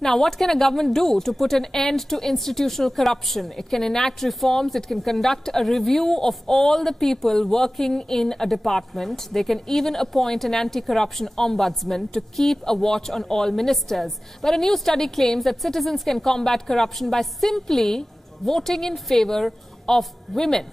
Now, what can a government do to put an end to institutional corruption? It can enact reforms, it can conduct a review of all the people working in a department. They can even appoint an anti corruption ombudsman to keep a watch on all ministers. But a new study claims that citizens can combat corruption by simply voting in favor of women,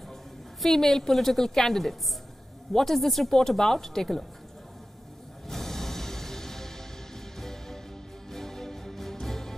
female political candidates. What is this report about? Take a look.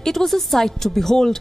It was a sight to behold.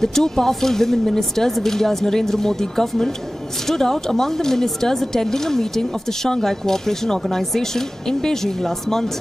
The two powerful women ministers of India's Narendra Modi government stood out among the ministers attending a meeting of the Shanghai Cooperation Organization in Beijing last month.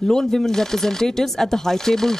Lone women representatives at the high table.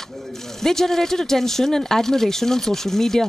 They generated attention and admiration on social media.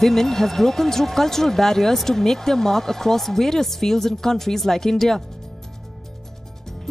Women have broken through cultural barriers to make their mark across various fields in countries like India.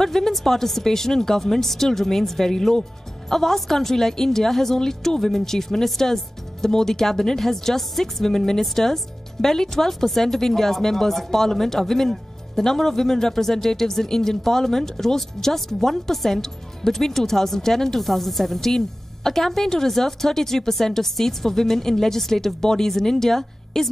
But women's participation in government still remains very low. A vast country like India has only two women chief ministers. The Modi cabinet has just six women ministers. Barely 12% of India's members of parliament are women. The number of women representatives in Indian parliament rose just 1% between 2010 and 2017. A campaign to reserve 33% of seats for women in legislative bodies in India is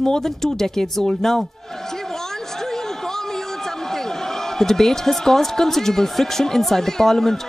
more than two decades old now. The debate has caused considerable friction inside the parliament.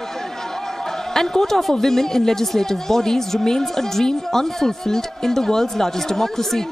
And quota for women in legislative bodies remains a dream unfulfilled in the world's largest democracy.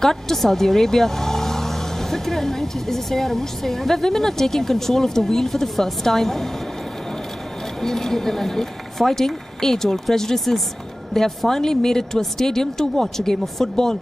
Cut to Saudi Arabia, where women are taking control of the wheel for the first time, fighting age old prejudices. They have finally made it to a stadium to watch a game of football.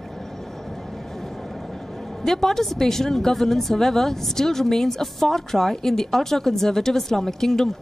Their participation in governance, however, still remains a far cry in the ultra conservative Islamic kingdom.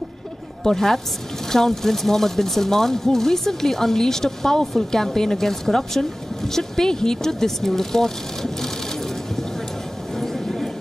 Perhaps Crown Prince Mohammed bin Salman, who recently unleashed a powerful campaign against corruption, should pay heed to this new report.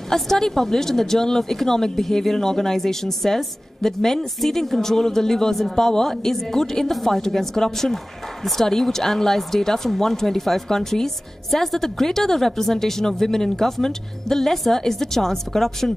A study published in the Journal of Economic Behavior and Organization says that men ceding control of the levers in power is good in the fight against corruption. The study, which analyzed data from 125 countries, says that the greater the representation of women in government, the lesser is the chance for corruption.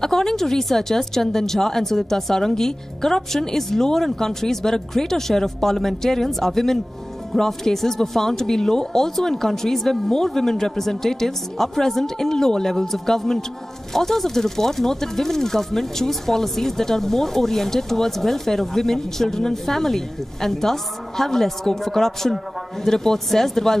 According to researchers Chandan Jha and Sudipta Sarangi, corruption is lower in countries where a greater share of parliamentarians are women. Graft cases were found to be low also in countries where more women representatives are present in lower levels of government. Authors of the report note that women in government choose policies that are more oriented towards welfare of women, children and family and thus have less scope for corruption. The report says that while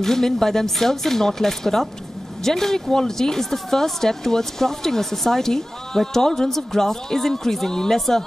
women by themselves are not less corrupt, gender equality is the first step towards crafting a society where tolerance of graft is increasingly lesser.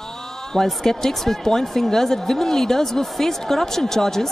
While skeptics will point fingers at women leaders who have faced corruption charges,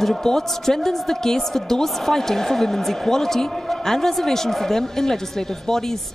the report strengthens the case for those fighting for women's equality and reservation for them in legislative bodies.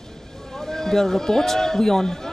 Bureau Report, WION.